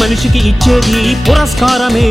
మనిషికి ఇచ్చేది పురస్కారమే.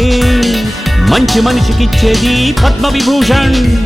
మంచి మనిషికిచ్చేది పద్మ విభూషణ్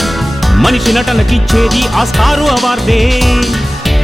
మనిషి నటనకిచ్చేది ఆస్కారు అవార్డే.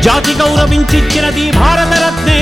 జాతి గౌరవించిచ్చినది భారతరత్నే.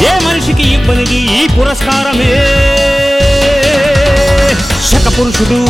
ఏ మనిషికి ఇవ్వనిది ఈ పురస్కారమే. శకపురుషుడు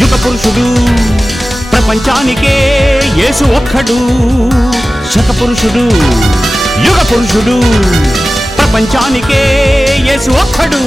యుగ పురుషుడు ప్రపంచానికే యేసు ఒక్కడు. శక పురుషుడు యుగ పురుషుడు ప్రపంచానికే యేసు ఒక్కడు.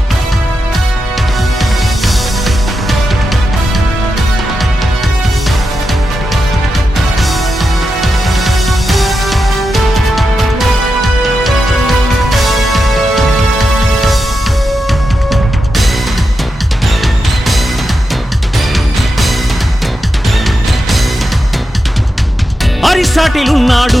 అరిస్టాటిల్ ఉన్నాడు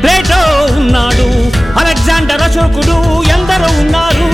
ప్లేటో ఉన్నాడు అలెగ్జాండర్ అశోకుడు ఎందరో ఉన్నారు.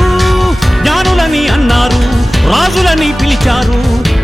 జ్ఞానులని అన్నారు రాజులని పిలిచారు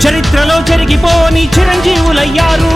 చరిత్రలో చెరిగిపోని చిరంజీవులయ్యారు.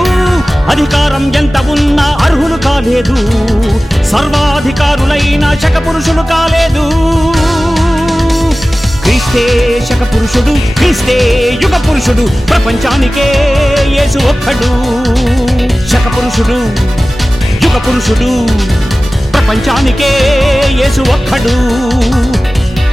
అధికారం ఎంత ఉన్నా అర్హులు కాలేదు సర్వాధికారులైన శకపురుషులు కాలేదు. క్రీస్తే శకపురుషుడు క్రీస్తే యుగ పురుషుడు ప్రపంచానికే యేసు ఒక్కడు. పురుషుడు యుగ పురుషుడు ప్రపంచానికే యేసు ఒక్కడు.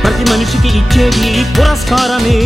ప్రతి మనిషికి ఇచ్చేది పురస్కారమే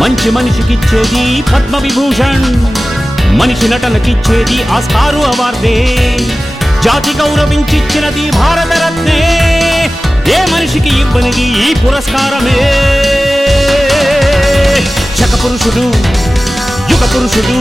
మంచి మనిషికి ఇచ్చేది పద్మ విభూషణ్ మనిషి నటనకిచ్చేది ఆస్కారు అవార్డే. జాతి గౌరవించిచ్చినది భారతరత్నే ఏ మనిషికి ఇవ్వనిది ఈ పురస్కారమే. శకపురుషుడు యుగ పురుషుడు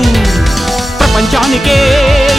ప్రపంచానికే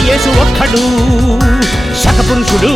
యేసు ఒక్కడు. శక పురుషుడు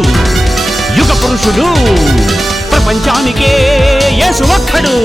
యుగ పురుషుడు ప్రపంచానికే యేసు ఒక్కడు.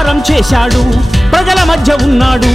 ప్రచారం చేశాడు. ప్రజల మధ్య ఉన్నాడు.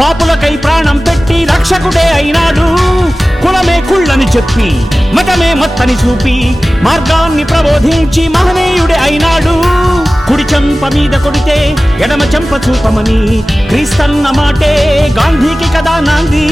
పాపులకై ప్రాణం పెట్టి రక్షకుడే అయినాడు. కులమే కుళ్ళని చెప్పి మతమే మత్తని చూపి మార్గాన్ని ప్రబోధించి మహనీయుడే అయినాడు. కుడి చెంప మీద కొడితే ఎడమ చెంప చూపమని క్రీస్తన్న మాటే గాంధీకి కదా నాంది.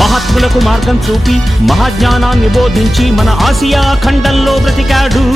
మహాత్ములకు మార్గం చూపి మహాజ్ఞానాన్ని బోధించి మన ఆసియా ఖండంలో బ్రతికాడు.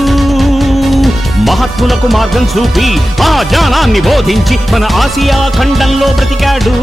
మహాత్ములకు మార్గం చూపి మహాజ్ఞానాన్ని బోధించి మన ఆసియా ఖండంలో బ్రతికాడు.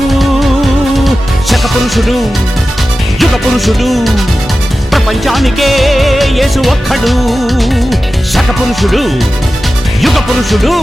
శక పురుషుడు యుగ పురుషుడు ప్రపంచానికే యేసు ఒక్కడు. శక పురుషుడు యుగ పురుషుడు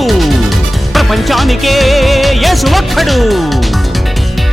ప్రపంచానికే యేసు ఒక్కడు.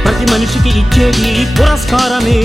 ప్రతి మనిషికి ఇచ్చేది పురస్కారమే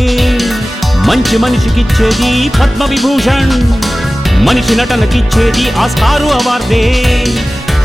మంచి మనిషికి ఇచ్చేది పద్మ విభూషణ్ మనిషి నటనకిచ్చేది ఆస్కారు అవార్డే.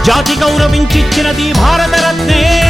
జాతి గౌరవించిచ్చినది భారతరత్నే.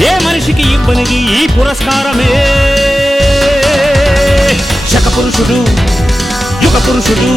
ఏ మనిషికి ఇవ్వనిది ఈ పురస్కారమే. శకపురుషుడు యుగ పురుషుడు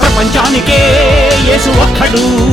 ప్రపంచానికే యేసు ఒక్కడు.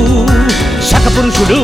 శకపురుషుడు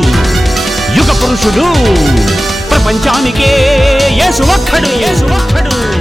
యుగ పురుషుడు ప్రపంచానికే యేసు ఒక్కడు యేసు ఒక్కడు.